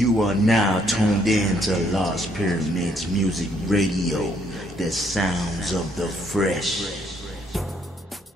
You are now tuned in to Lost Pyramids Music Radio, the sounds of the fresh.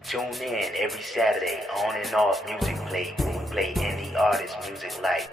Tune in every Saturday, on and off music play. We play indie artist music like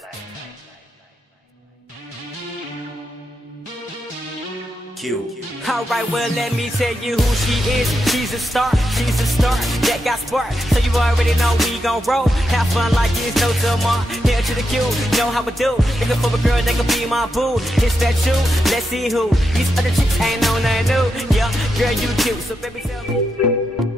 Q. Alright, well, let me tell you who she is. She's a star, she's a star that got spark. So you already know we gon' roll. Have fun like it's no tomorrow. Here to the queue, know how we do. Looking for a girl that can be my boo. It's that you, let's see who. These other chicks ain't no nothing new. Yeah, girl, you cute, so baby, tell me.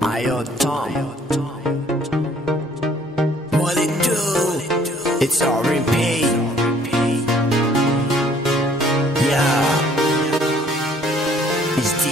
I Ayo Tom, what it do? It's R&B.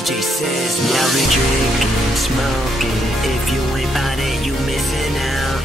DJ says now we drinking, smoking. If you ain't about it, you missing out.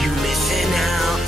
You missing out.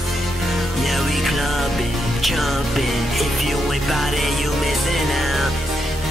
Yeah, we clubbing, jumping. If you ain't about it, you missing out.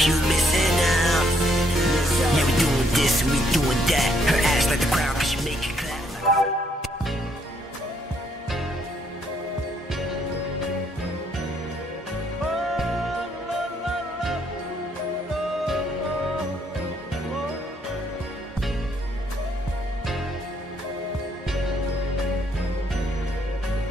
You missing out. Yeah, we doing this and we doing that. Her ass like the crowd cause she make it clap.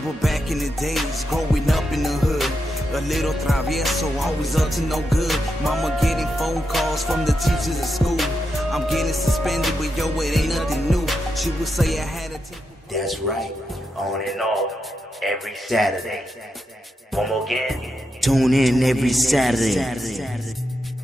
Remember back in the days, growing up in the hood. A little travieso, always up to no good. Mama getting phone calls from the teachers at school. I'm getting suspended, but yo, it ain't nothing new. She would say I had a t- That's right, on and off every Saturday. One more again. Tune in every Saturday.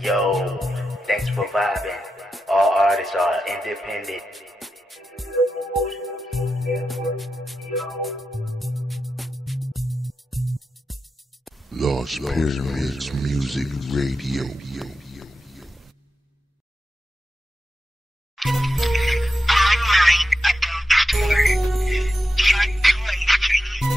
Yo, thanks for vibing. All artists are independent. Lost Pyramids Music Radio.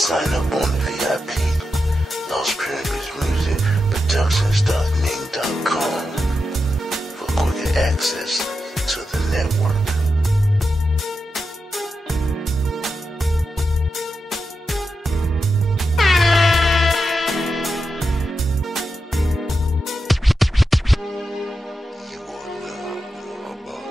Sign up on VIP. Lost Pyramids Music for quicker access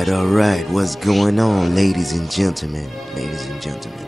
Alright, alright. What's going on, ladies and gentlemen? Ladies and gentlemen.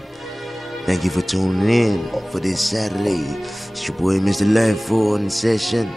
Thank you for tuning in for this Saturday. It's your boy Mr. Lightford in the session.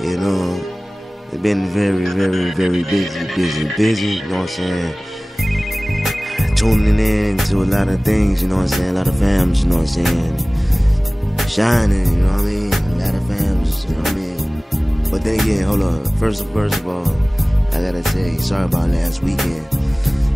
You know, it's been very, very, very busy, busy, busy. You know what I'm saying? Tuning in to a lot of things, you know what I'm saying? A lot of fams, you know what I'm saying? Shining, you know what I mean? A lot of fams, you know what I mean? But then again, hold on. First, first of all, I gotta say, sorry about last weekend.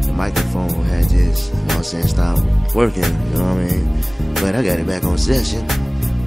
The microphone had just, you know what I'm saying, stopped working, you know what I mean? But I got it back on session,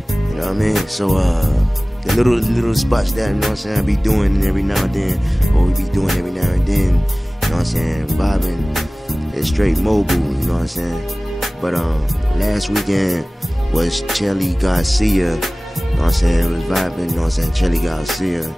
you know what I mean? So, uh, the little, little spots that, you know what I'm saying, I be doing every now and then, or we be doing every now and then, you know what I'm saying, vibing, it's straight mobile, you know what I'm saying? But, um, last weekend was Chelly Garcia, you know what I'm saying, it was vibing, you know what I'm saying, Chelly Garcia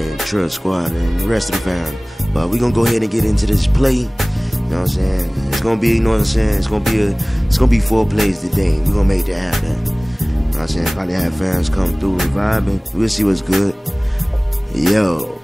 and Trill Squad and the rest of the fam. But we gonna go ahead and get into this play. You know what I'm saying? It's gonna be, you know what I'm saying? It's gonna be a, it's gonna be four plays today. We gonna make that happen. You know what I'm saying? Probably have fans come through and vibing. We'll see what's good. Yo.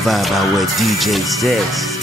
Vibe out what DJ says.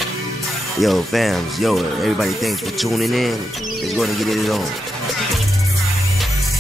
Yo, fams, yo, everybody, thanks for tuning in. It's going to get it on.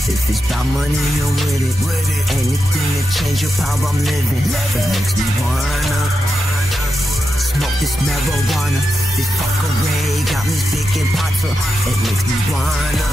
If it's about money, I'm with it. With it. Anything to change up power, I'm living. It makes me wanna smoke this marijuana. This fucker Ray got me speaking potter. It makes me wanna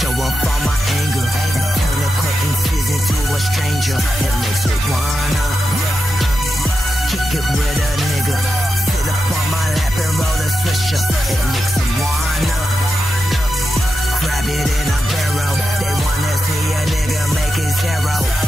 show up all my anger and turn acquaintances into a stranger. It makes me wanna kick it with a nigga. Sit up on my lap and roll a swisher. It makes me wanna grab it in a barrel. They wanna see a nigga make it zero.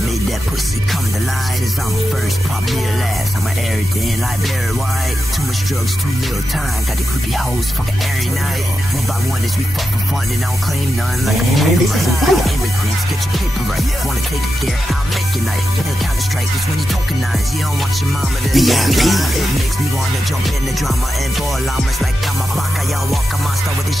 Made that pussy come to life. Since I'm first, probably the last. I'm a everything like Barry White. Too much drugs, too little time. Got the creepy hoes fucking every night. One by one as we fuck for fun and I don't claim none. Like immigrants, get your paper right. Wanna take it there, I'll make it night. Hit counter strike, it's when you tokenize. You don't want your mama to It makes me wanna jump in the drama and ball llamas like I'm a baka. Y'all walk a monster with these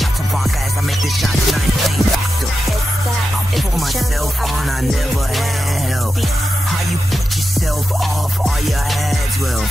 shots of vodka as I make this shot and I ain't playing doctor. I put myself on, I never had How you put yourself off, all your heads will.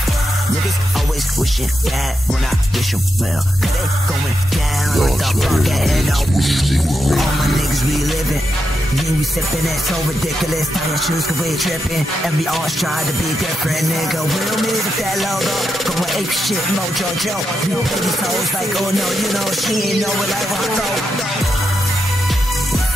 Niggas always wishing bad when I wish them well. Cause they going down like the and up. All my niggas we living. Then we sipping that so ridiculous. Tie your shoes cause we tripping. And we all try to be different, nigga. Real music that logo. Going ape shit, mojo Joe. You know these hoes like, oh no, you know, she ain't know it like Rocco.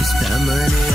It's the money,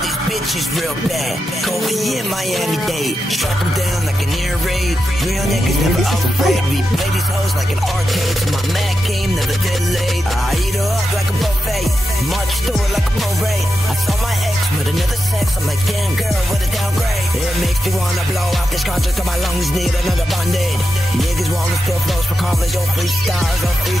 Bitches real bad. Go here, Miami Dade. Strike them down like an air raid. Real niggas never afraid. We play these hoes like an arcade. To my Mac game, never delayed. I eat her up like a buffet. March through it like a parade. I saw my ex with another sex. I'm like, damn girl, what a downgrade. It makes me wanna blow out this contract. Cause my lungs need another band-aid. Niggas wanna still flows for commas or freestyles or free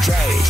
trades.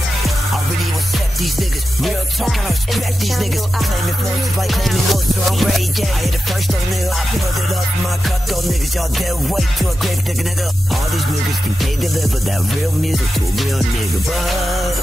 I really accept these niggas. Real talk, I respect these niggas. Claiming flows like claiming hoes, so I'm J. I hit it first on nigga. I put it up my cup, though niggas. Y'all dead weight to a grave digger, nigga. All these niggas think they deliver that real music to a real nigga, but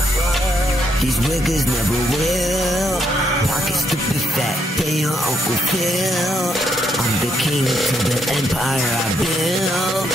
these niggas never will. Pocket stupid fat, they on Uncle Phil. I'm the king to the empire I built.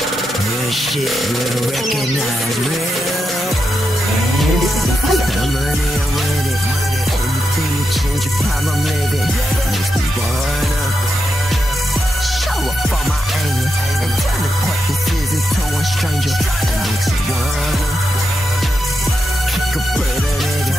Real shit, real recognize, real. The money, I'm with it. Anything to change your problem, live it. Makes me wanna show up on my anger and turn acquaintances into a stranger. It makes me wanna kick a bird nigga.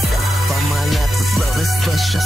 Sit up on my lap and the swisher.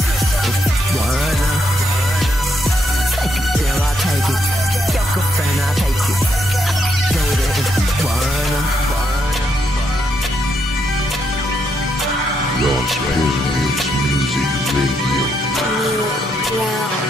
If you wanna take it. Your girlfriend, I'll take it. There if you wanna. Lost Pyramids Music Radio. Brown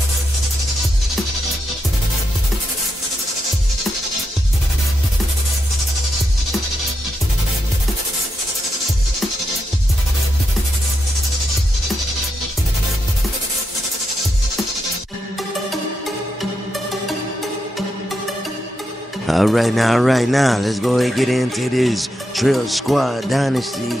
now, right now, let's go ahead and get into this Trill Squad Dynasty.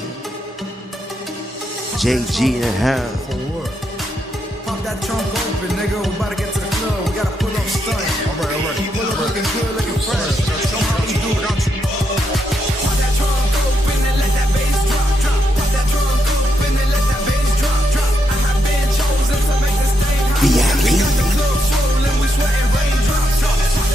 JG in the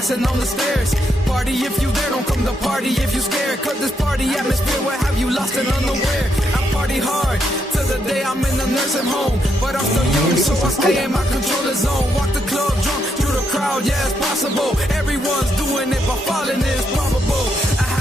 dancing on the stairs. Party if you there, don't come to party if you scared. Cause this party atmosphere will have you lost and unaware. I party hard till the day I'm in the nursing home. But I'm still young, so I stay in my controller zone. Walk the club drunk through the crowd, yeah, it's possible. Everyone's doing it, but falling is probable.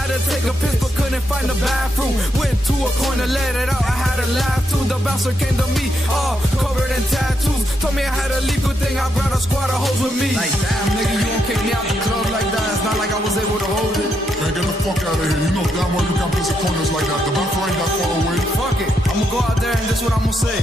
I had to take a piss, but couldn't find the bathroom. Went to a corner, let it out. I had to laugh too. The bouncer came to me, all covered in tattoos. Told me I had a leave. Good thing I brought a squad of hoes with me. Like, damn, nigga, you won't kick me out the club like that. It's not like I was able to hold it. Man, get the fuck out of here. You know damn well you can't piss the corners like that. The buffer ain't that far away. Fuck it, I'ma go out there and this what I'ma say.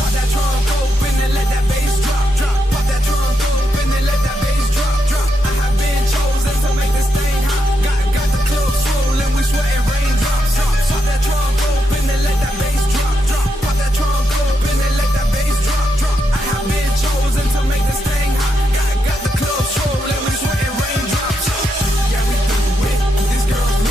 Pop that trunk open and let that bass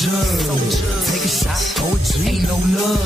soldier. Take a shot, oh, poetry. Ain't no love.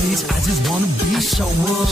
Bitch, I just wanna be show up.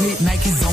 With Nikes on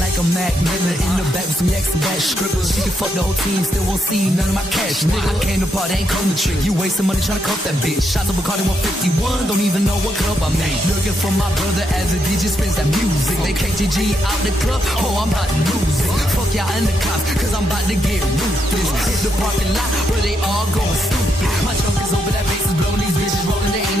like a Mac Miller in the back with some and back strippers. She can fuck the whole team, still won't see none of my cash. Nigga, I came to party, ain't come to trick. You wasting money trying to cuff that bitch. Shots of Bacardi 151, don't even know what club I'm in. Looking for my brother as the DJ spins that music. They KGG out the club, oh, I'm about to lose it. Fuck y'all and the cops, cause I'm about to get ruthless. Hit the parking lot where they all going stupid. My trunk is over, that bass is blowing, these bitches rolling, they ain't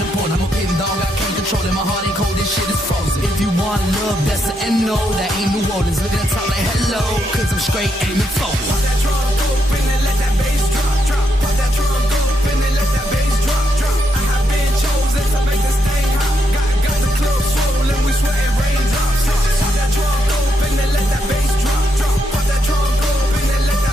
important. I'm a pit dog, I can't control it. My heart ain't cold, this shit is frozen. If you want love, that's the N-O, that ain't New Orleans. Look at the top like hello, cause I'm straight aiming forward.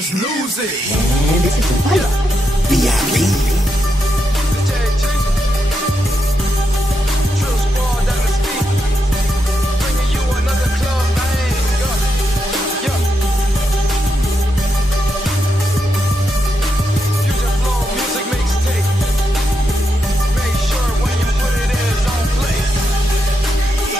Just lose it.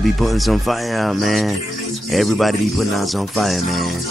Boys be putting some fire out, man. Everybody be putting out some fire, man.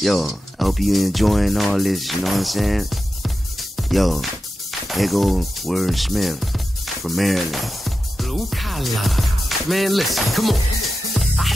Yo, I hope you enjoying all this, you know what I'm saying? Yo, there go Word Smith from Maryland. Blue collar. Man, listen, come on.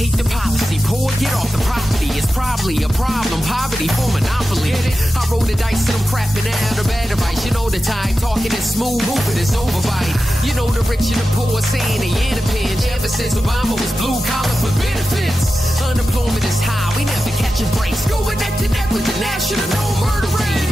Hate the policy. Poor, get off the property. It's probably a problem. Poverty for monopoly. I roll the dice and I'm crapping out a bad advice. You know the time. Talking is smooth, moving is overbite. You know the rich and the poor saying they in a pinch. Ever since Obama was blue collar for benefits. Unemployment is high. We never catching breaks. Going neck to neck with the national no murder rate.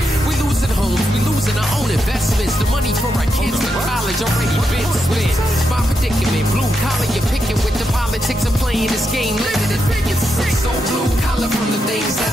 Our own investments. The money for our kids for college already been spent. My predicament, blue collar, you're picking with the politics of playing this game. Limited figures. So blue collar from the things that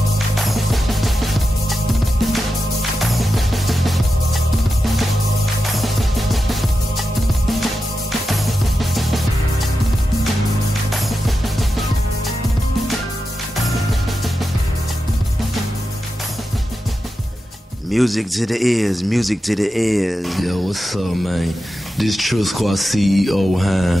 Music to the ears, music to the ears. Yo, what's up, man? This Trill Squad CEO, huh?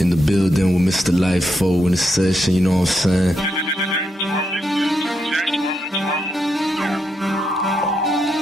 In the building with Mr. Life 4 in the session, you know what I'm saying?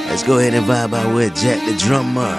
Let's go ahead and vibe out with Jack the drummer.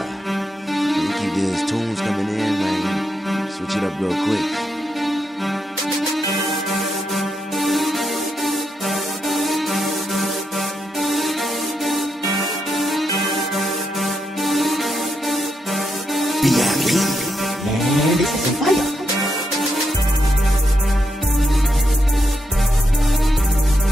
We keep these tunes coming in, man. Switch it up real quick.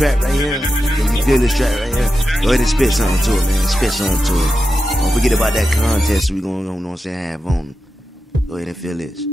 Track right here? You feel this track right here? Go ahead and spit something to it, man. Spit something to it. Don't forget about that contest we going on, you know what I'm saying, have on. Go ahead and feel this.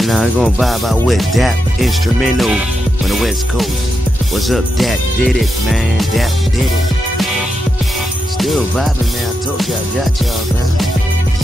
Alright, now I'm gonna vibe out with Dap Instrumental on the West Coast. What's up, Dap? Did it, man. Dap did it. Still vibing, man. I told y'all, got y'all, man.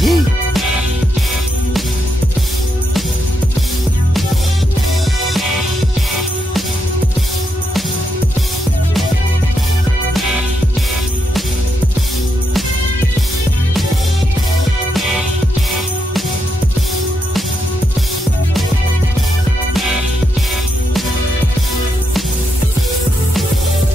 Yee.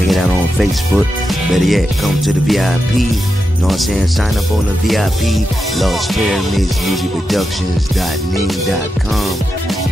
Check it out on Facebook. Better yet, come to the VIP. You know what I'm saying? Sign up on the VIP. Lost Pyramids Music Productions.ning.com. You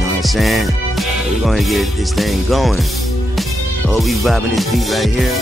know what I'm saying? We're gonna get this thing going. Oh, we vibing this beat right here.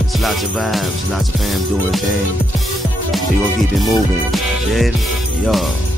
It's lots of vibes, lots of fam doing things. We gonna keep it moving. Then, y'all.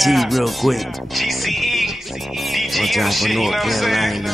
T real quick. GCE, One time for North Carolina.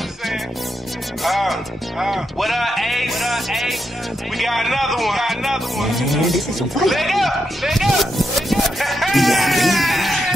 Uh, uh, what up, Ace? What up, Ace? We got another one. Got another one. Man, this is some fire. Leg up, leg up.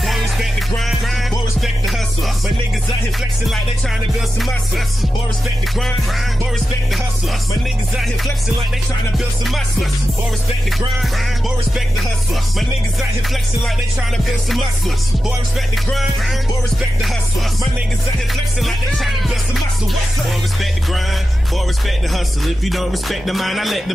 Boy, respect the grind. Boy, respect the hustle. My niggas out here flexing like they trying to build some muscle. Boy, respect the grind. Boy, respect the hustle. My niggas out here flexing like they trying to build some muscle. Boy, respect the grind. Boy, respect the hustle. My niggas out here flexing like they trying to build some muscle. Boy, respect the grind. Boy, respect the hustle. My niggas out here flexing like they trying to build some muscle. What's up? Respect the grind. Boy, respect the hustle. If you don't respect the mind, I let the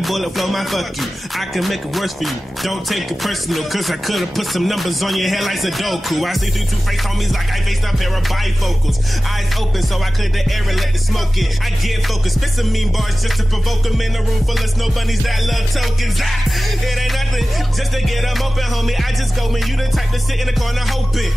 bullet flow. My fuck you. I can make it worse for you. Don't take it personal, cause I could've put some numbers on your head like Sudoku. I see through two face homies like I faced a pair of bifocals. Eyes open so I could the air and let the smoke in. I get focused, spit some mean bars just to provoke them in a room full of snow bunnies that love tokens. Ah, it ain't nothing just to get them open, homie. I just go when you the type to sit in the corner hoping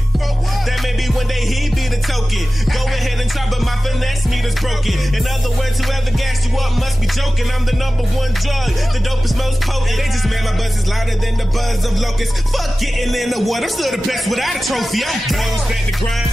that maybe one day he be the token. Go ahead and try, but my finesse meter's broken. In other words, whoever gassed you up must be joking. I'm the number one drug, the dopest, most potent. They just man, my buzz is louder than the buzz of locusts. Fuck getting in the water, I'm still the best without a trophy. I'm boy, respect the grind,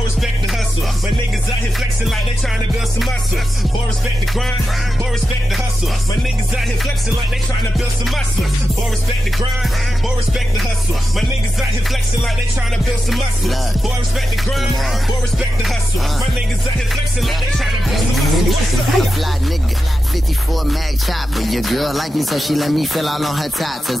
respect the hustle. My niggas out here flexing like they trying to build some muscle. Boy, respect the grind, boy, respect the hustle. My niggas out here flexing like they trying to build some muscle. Boy, respect the grind, boy, respect the hustle. My niggas out here flexing like they trying to build some muscle. Boy, respect the grind, boy, respect the hustle. My niggas out here flexing like they trying to build some muscle. A fly nigga, 54 mag chopper. Your girl like me, so she let me fill all on her tatas.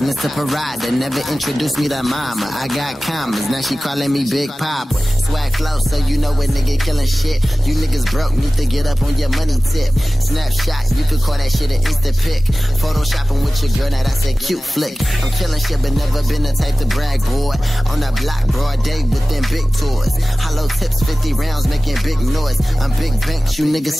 Mr. Parada never introduced me to mama. I got commas, now she calling me Big Papa. Swag flow, so you know a nigga killing shit. You niggas broke, need to get up on your money tip. Snapshot, you could call that shit an instant pic. Photoshopping with your girl, now that's a cute flick. I'm killing shit, but never been the type to brag, boy. On that block, broad day with them big tours. Hollow tips, 50 rounds, making big noise. I'm big banks, you niggas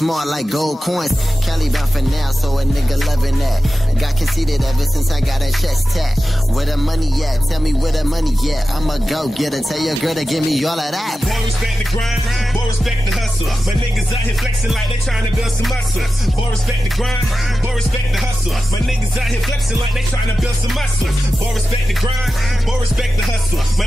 smart like gold coins. Cali bound for now, so a nigga loving that. Got conceited ever since I got a chest tat. Where the money at? Tell me where the money at. I'ma go get it. Tell your girl to give me all of that. Boy, respect the grind. Boy, respect the hustle. My niggas out here flexing like they trying to build some muscle. Boy, respect the grind. Boy, respect the hustle. My niggas out here flexing like they trying to build some muscle. Boy, respect the grind. Boy, respect the hustle. My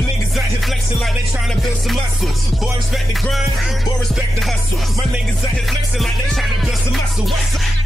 niggas out here flexing like they trying to build some muscle. Boy, respect the grind. Boy, respect the hustle. My niggas out here flexing like they trying to build some muscle. What's up?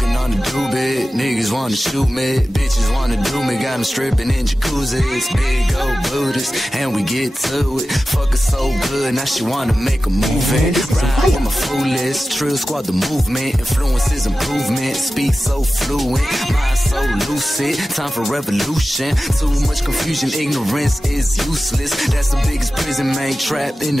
Doobie, niggas wanna shoot me, bitches wanna do me, Got got 'em stripping in jacuzzis, big old booties, and we get to it. Fuck her so good, now she wanna make a movie. Ride with my foolish, Trill Squad the movement, influences improvement, speak so fluent, mind so lucid, time for revolution. Too much confusion, ignorance is useless. That's the biggest prison, man, trapped in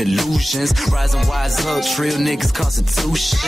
illusions. Rise and wise up, Trill niggas constitution.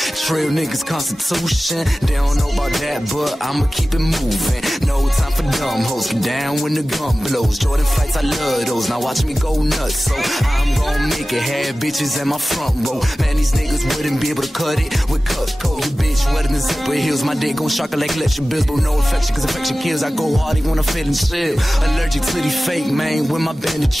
Trill niggas constitution. They don't know about that, but I'ma keep it moving. No time for dumb hoes. Down when the gun blows. Jordan fights, I love those. Now watch me go nuts. So I'm gon' make it. Have bitches at my front row. Man, these niggas wouldn't be able to cut it with cut coat. You bitch wetter than zipper heels. My dick gon' shock like electric bills, but no infection, cause infection kills. I go hard even when I'm feeling chill. Allergic to the fake, man, with my bandage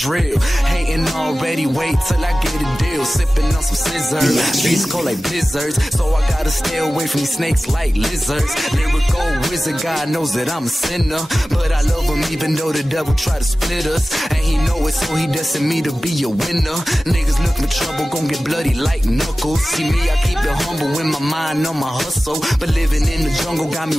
drill. Hating already, wait till I get a deal. Sipping on some scissors. Streets cold like blizzards, so I gotta stay away from these snakes like lizards. Lyrical wizard, God knows that I'm a sinner. But I love him even though the devil try to split us. And he know it, so he destined me to be a winner. Niggas look for trouble, gon' get bloody like knuckles. See me, I keep it humble with my mind on my hustle. But living in the jungle got me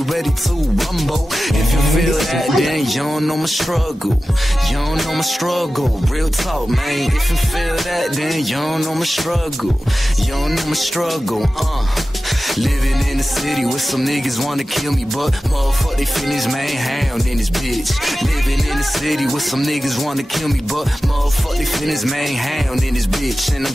ready to rumble. If you feel that, then you don't know my struggle. You don't know my struggle. Real talk, man. If you feel that, then you don't know my struggle. You don't know my struggle, uh. Living in the city with some niggas wanna kill me, but motherfuck they finish main hound in this bitch. Living in the city with some niggas wanna kill me, but motherfuck they finish main hound in this bitch, and I'm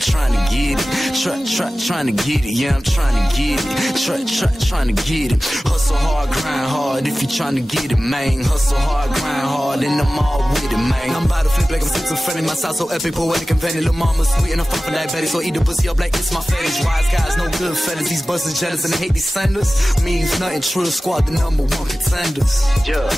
trying to get it. Try, try, trying to get it, yeah, I'm trying to get it. Try, try, trying to get it. Hustle hard, grind hard if you trying to get it, man. Hustle hard, grind hard, and I'm all with it, man. I'm about to flip like I'm schizophrenic, my style so epic, poetic and petty. Lil' mama sweet and I'm fun for diabetic, so eat the pussy up like it's my fetish. Wise guys, no good fellas, these jealous and hate these senders. Means nothing, true squad, the number one contenders. Yeah,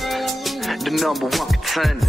the number one contenders.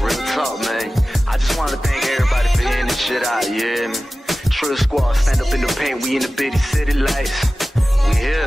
Real talk, man. I just want to thank everybody for hearing this shit out, hear me? True squad, stand up in the paint, we in the bitty city lights. We here,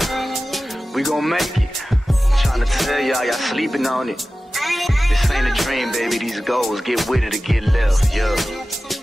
we gon' make it. Trying to tell y'all, y'all sleeping on it. This ain't a dream, baby, these goals, get with it or get left, yeah.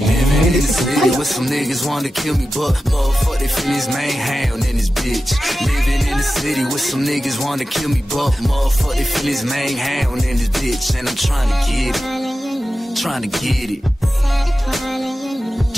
Living in the city with some niggas wanna kill me, but motherfuck they feel his main hound in this bitch. Living in the city with some niggas wanna kill me, but motherfuck they feel his main hound in this bitch, and I'm trying to get it, trying to get it.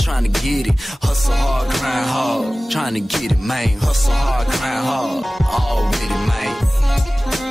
Trying to get it, hustle hard, grind hard. Trying to get it, man. Hustle hard, grind hard. It, man.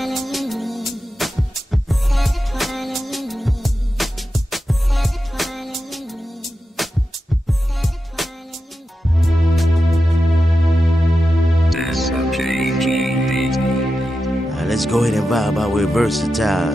Go ahead and vibe out with Versatile.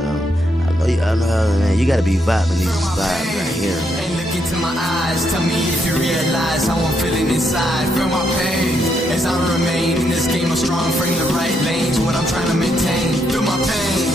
I know you, I know, man, you gotta be vibing these vibes right here, man. And look into my eyes, tell me if you realize how I'm feeling inside. Feel my pain as I remain in this game of strong frame, the right lanes, what I'm trying to maintain. Feel my pain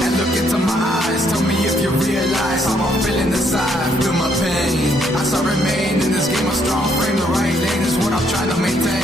and look into my eyes, tell me if you realize how I'm feeling inside. Feel my pain as I remain in this game of strong frame, the right lane is what I'm trying to maintain.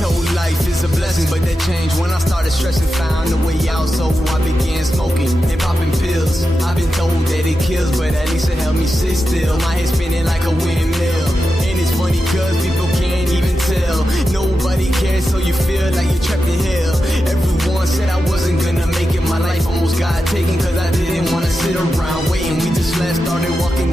Told life is a blessing, but that changed when I started stressing, found a way out, so I began smoking and popping pills. I've been told that it kills, but at least it helped me sit still. My head spinning like a windmill. And it's funny cause people can't even tell. Nobody cares, so you feel like you're trapped in hell. Everyone said I wasn't gonna make it. My life almost got taken cause I didn't wanna sit around waiting. We just last started walking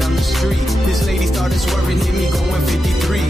down the street. This lady started swerving, hit me going 53.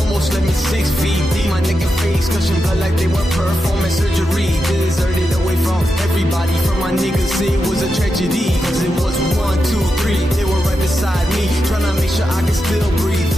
Almost let me six feet deep. My nigga face gushing blood like they were performing surgery. Deserted away from everybody. From my niggas, it was a tragedy. Cause it was one, two, three. They were right beside me. Trying to make sure I can still breathe.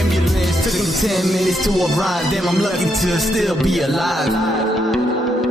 Ambulance. Took them 10 minutes to arrive. Damn, I'm lucky to still be alive.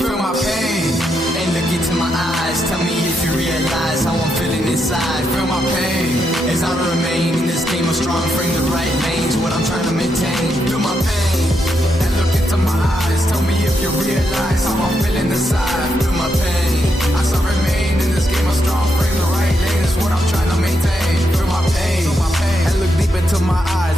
Feel my pain and look into my eyes. Tell me if you realize how I'm feeling inside. Feel my pain as I remain in this game of strong frame, the right lanes, what I'm trying to maintain.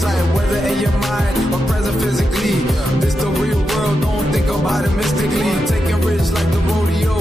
Side, whether in your mind or present physically. This the real world, don't think about it mystically. Taking risks like the rodeo.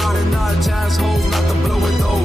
Got a nod, chance, hope not to blow it though.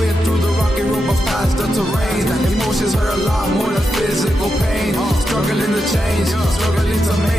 Went through the rocky road, but past the terrain. Emotions hurt a lot more than physical pain. Struggling to change, struggling to maintain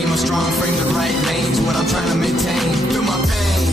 game of strong frame, the right lanes, what I'm trying to maintain. Feel my pain.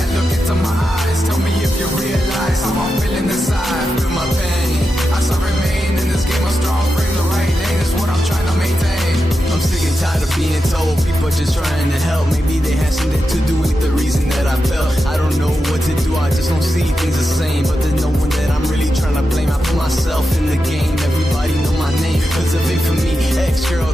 And look into my eyes, tell me if you realize how I'm feeling inside. Feel my pain. I remain in this game of strong frame, the right lane is what I'm trying to maintain. I'm sick and tired of being told people are just trying to help. Maybe they had something to do with the reason that I felt. I don't know what to do, I just don't see things the same. But there's no one that I'm really trying to blame. I put myself in the game, everybody know my name. Cause of it for me, ex girl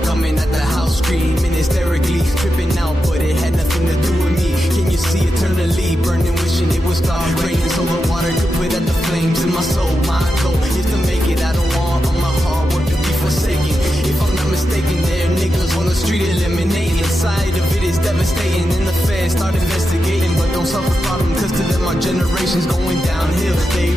coming at the house screaming hysterically, tripping out, but it had nothing to do with me. Can you see eternally burning, wishing it would stop raining so the water could put out the flames in my soul? My goal is to make it. I don't want all my hard work to be forsaken. If I'm not mistaken, there niggas on the street eliminating. Side of it is devastating, and the feds start investigating, but don't solve the problem, cause to them our generation's going downhill. They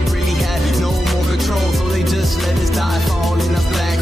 really had no more control, so they just let us die, fall in a black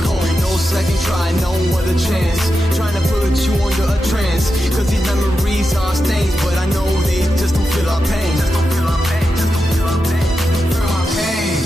second try, no other chance. Trying to put you under a trance, cause these memories are stains, but I know they just don't feel our pain. Just don't feel our pain, just don't feel our pain. Feel my pain.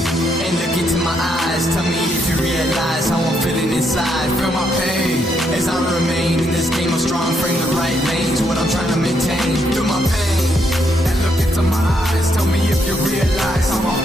And look into my eyes, tell me if you realize how I'm feeling inside. Feel my pain as I remain in this game of strong frame, the right lanes, what I'm trying to maintain. Feel my pain. And look into my eyes, tell me if you realize how I'm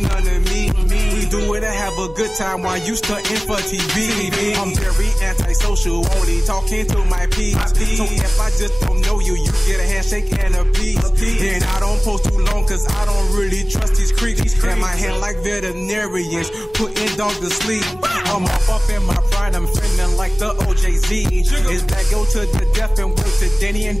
We do it to have a good time while you stunting for TV. I'm very antisocial, only talking to my peeps. So if I just don't know you, you get a handshake and a piece. And I don't post too long, cause I don't really trust these creeps. Got my hand like veterinarians, putting dogs to sleep. I'm up up in my pride, I'm feeling like the OJZ. It's back go to the death and work to Danny and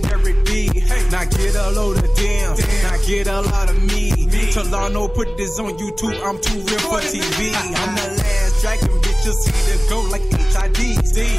Derek B. Now get a load of them, now get a lot of me. Talano put this on YouTube, I'm too real for TV. I'm dragon, bitch, you see the go like HID.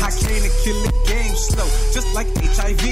I came to kill the game slow, just like HIV.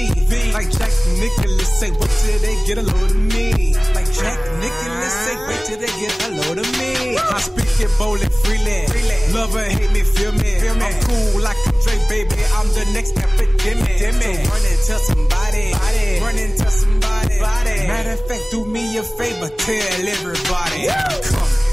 Like Jack Nicholas say, wait till they get a load of me. Like Jack Nicholas say, wait till they get a load of me. I speak it bold and freely. Love or hate me, feel me. I'm cool like I'm Drake, baby. I'm the next epidemic. So run and tell somebody. Run and tell somebody. Matter of fact, do me a favor, tell everybody. I'm coming.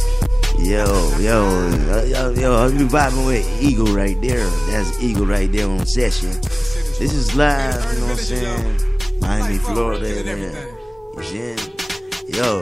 Yo, yo, yo, yo, I'm vibing with Eagle right there. That's Eagle right there on session. This is live, you know what I'm saying? Miami, Florida, man. You see? Yo,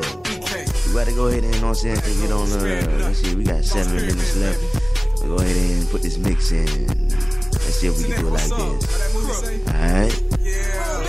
we about to go ahead and, you know what I'm saying, take it on, uh, let's see, we got seven minutes left. We'll go ahead and put this mix in. Let's see if we can do it like this. Alright? Yeah.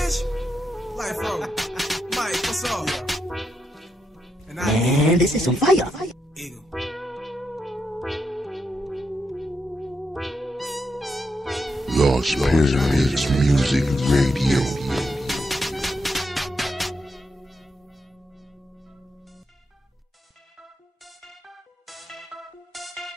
Life road. Mike, what's up? And Man, this is some fire. Lost Pyramids Music Radio.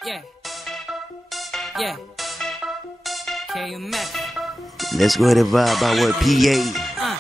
Yeah. Yeah. KMF. Let's go ahead and vibe about what PA uh,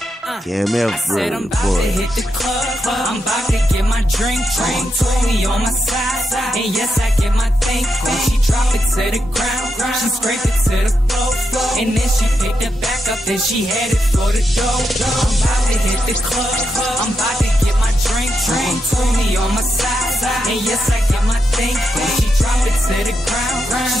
uh. KMF I said I'm about to hit the club. I'm about to get my drink drink. Tony on my side. And yes, I get my thing. When drop it to the ground, she scrape it to the floor. And then she picked it back up. Then she headed for the door. I'm about to hit the club. I'm about to get my drink drink. Tony on my side. And yes, I get my thing. She drop it to the ground, she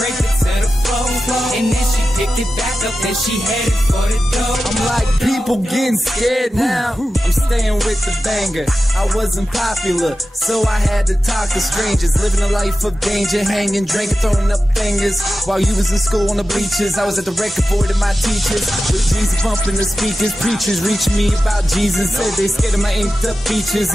it to the floor. And then she picked it back up. Then she headed for the door. I'm like people getting scared now. I'm staying with the banger. I wasn't popular, so I had to talk to strangers. Living a life of danger, hanging, drinking, throwing up fingers. While you was in school on the bleachers, I was at the record board of my teachers. With Jesus bumping the speakers, preachers reach me about Jesus. Said they scared of my inked up features.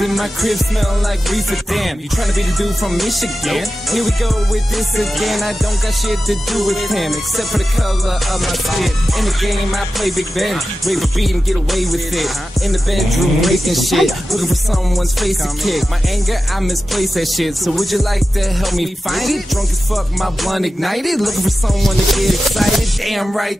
In my crib smelling like reefer. Damn, you trying to be the dude from Michigan? Here we go with this again. I don't got shit to do with him, except for the color of my skin. In the game, I play Big Ben. Rape a beat and get away with it. In the bedroom, making shit. Looking for someone's face to kick. My anger, I misplace that shit. So would you like to help me find it? Drunk as fuck, my blunt ignited. Looking for someone to get excited. Damn right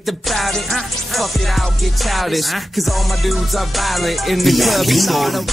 about uh, it. Fuck it, I'll get childish. Cause all my dudes are violent in the club. You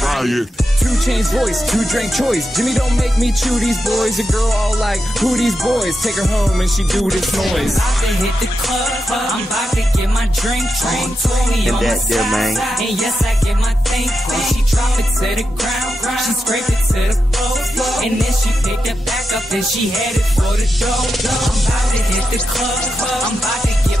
riot. Two chains voice, two drink choice. Jimmy don't make me chew these boys. A girl all like, who these boys? Take her home and she do this noise. I'm about to hit the club. I'm about to get my drink, drink. Tony And on my that there, man. side. And yes, I get my thing. When she drop it to the ground, ground. she scrape it to the floor. floor. And then she picked it back up, then she headed for the door. I'm about to hit the club. club. I'm about to get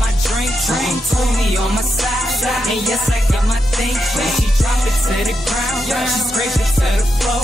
my drink, drink. Tony on my side. side. And yes, I get my thing. When she drop it to the ground, ground. she scrape it to the floor.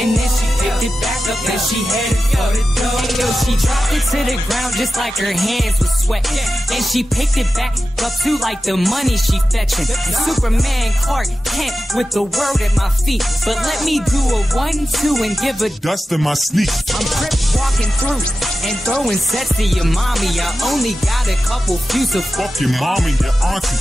And then she picked it back up, then she headed for the door. Yo, she dropped it to the ground just like her hands was sweating. And she picked it back up too like the money she fetching. And Superman Clark Kent with the world at my feet. But let me do a one, two, and give a Dust in my sneaks. I'm crip walking through and throwing sets to your mommy. I only got a couple few to fuck Your mommy, and your auntie.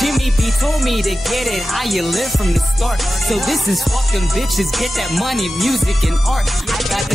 Jimmy B told me to get it how you live from the start. So this is fucking bitches, get that money, music and art. I got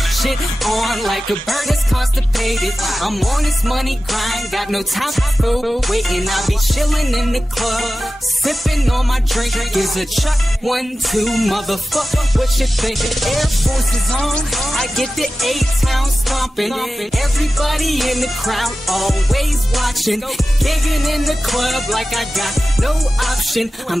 shit on like a bird that's constipated. I'm on this money grind, got no time for waiting. I'll be chilling in the club, sipping on my drink. Gives a chuck one, two, motherfucker. What you think? Air Force is on. I get the eight town stomping. Everybody in the crowd always watching. Gigging in the club like I got no option. I'm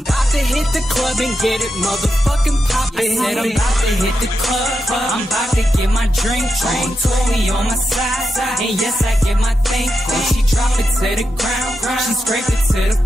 about to hit the club and get it motherfucking poppin'. I said I'm about to hit the club. I'm about to get my drink, drink. Tony on my side. And yes, I get my thing. When she drop it to the ground, she scrape it to the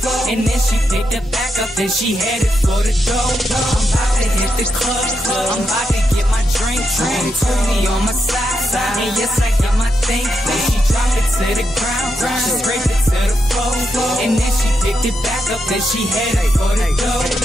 floor. And then she picked it back up, then she headed for the door. I'm about to hit the club. I'm about to get my drink, drink. Tony on my side. And yes, I got my thing. When she drop it to the ground, she scrape it to the floor. And then she picked it back up, then she headed for the door.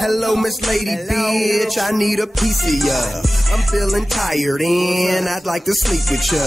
Hello, Miss Lady Bitch, I need a piece of ya. I'm feeling tired and I'd like to sleep with ya.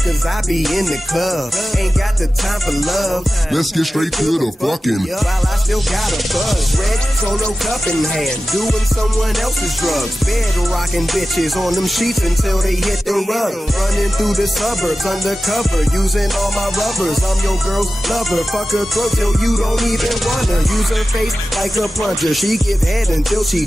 Cause I be in the club, ain't got the time for love. Let's get straight to the fucking. While I still got a buzz, red solo cup in hand, doing someone else's drugs. Bed rocking bitches on them sheets until they hit the rug. Running through the suburbs undercover, using all my rubbers. I'm your girl's lover, fuck her throat till you don't even wanna use her face like a plunger. She give head until she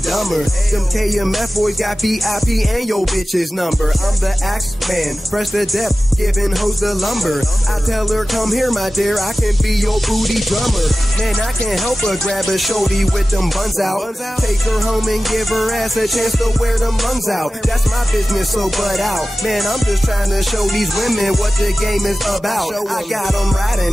dumber. Them KMF boys got VIP and your bitch's number. I'm the axe man, fresh to death, giving hoes the lumber. I tell her, come here, my dear, I can be your booty drummer. Man, I can't help but grab a shorty with them buns out. Take her home and give her ass a chance to wear them lungs out. That's my business, so butt out. Man, I'm just trying to show these women what the game is about. I got them riding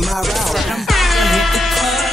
my route.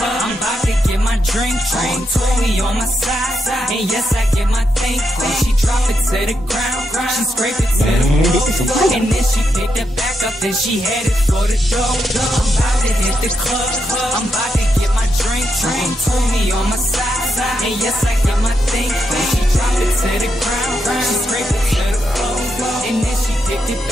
I'm about to get my drink on. Tory on my side. And yes, I get my thing on. She drop it to the ground. She scrape it to the floor. And then she picked it back up. Then she headed for the door. I'm about to hit the club. I'm about to get my drink on. Tory on my side. And yes, I get my thing on. She drop it to the ground. She scrape it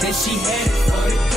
Then she headed for the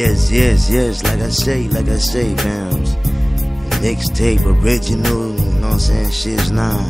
Yes, yes, yes. Like I say, like I say, fams. Mixtape original, you know what I'm saying? Shit's nah.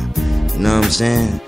You know what I'm saying?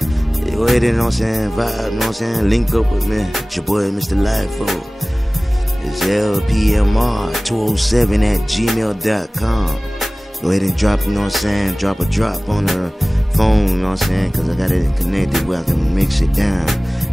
Go ahead and, you know what I'm saying, vibe, you know what I'm saying? Link up with me. It's your boy, Mr. LIFO. It's LPMR207 at gmail.com. Go ahead and drop, you know what I'm saying? Drop a drop on the phone, you know what I'm saying? Cause I got it connected where I can mix it down.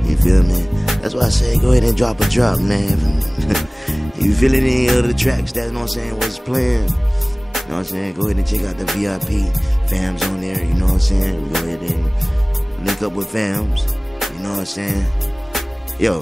You feel me? That's why I say go ahead and drop a drop, man. You feeling any of the tracks that, you know what I'm saying, was playing? You know what I'm saying? Go ahead and check out the VIP fams on there, you know what I'm saying? Go ahead and link up with fams, you know what I'm saying? Yo,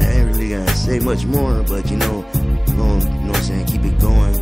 I ain't really gotta say much more, but you know, we're gonna, you know what I'm saying, keep it going.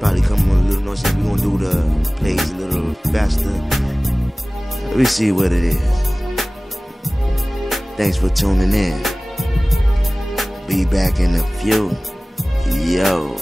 Probably come on a little, you know what I'm saying, we're gonna do the plays a little faster. Let me see what it is. Thanks for tuning in. Be back in a few. Yo.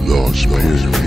Lost Pyramids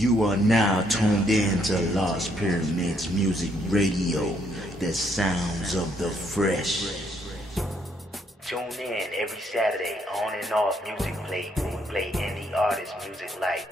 You are now tuned in to Lost Pyramids Music Radio, the sounds of the fresh. Tune in every Saturday on and off music play. We play indie artist music like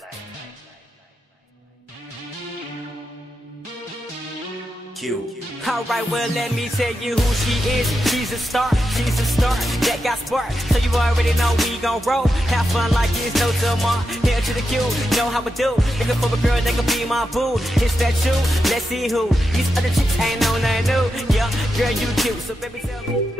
Q. Alright, well, let me tell you who she is. She's a star, she's a star that got sparks. So you already know we gon' roll. Have fun like it's no tomorrow. Here to the queue, know how we do. Looking for a girl that can be my boo. It's that you, let's see who. These other chicks ain't no nothing new. Yeah, girl, you cute, so baby, tell me.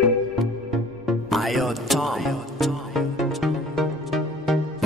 Ayo Tom.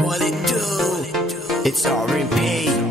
What it do? It's alright.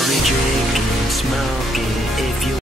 I'll be drinking, smoking if you